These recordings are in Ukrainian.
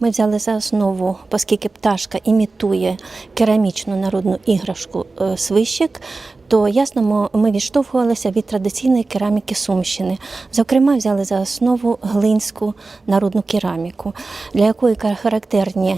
Ми взяли за основу, оскільки пташка імітує керамічну народну іграшку е, свищик, то ясно, ми відштовхувалися від традиційної кераміки Сумщини. Зокрема, взяли за основу глинську народну кераміку, для якої характерні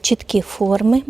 чіткі форми,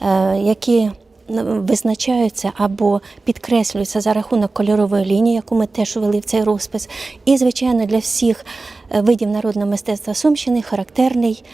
е, які визначаються або підкреслюються за рахунок кольорової лінії, яку ми теж ввели в цей розпис. І, звичайно, для всіх е, видів народного мистецтва Сумщини характерний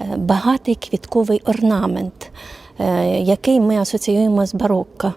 е, багатий квітковий орнамент. е, Який ми асоціюємо з барокко.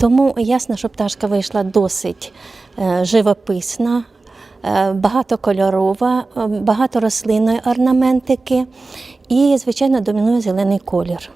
Тому ясно, що пташка вийшла досить живописна, багатокольорова, багато рослинної орнаментики і, звичайно, домінує зелений колір.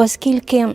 Оскільки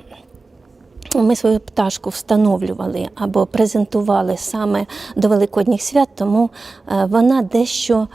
ми свою пташку встановлювали або презентували саме до Великодніх свят, тому е, вона дещо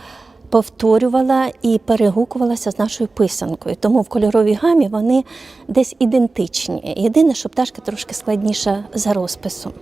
повторювала і перегукувалася з нашою писанкою. Тому в кольоровій гамі вони десь ідентичні. Єдине, що пташка трошки складніша за розписом.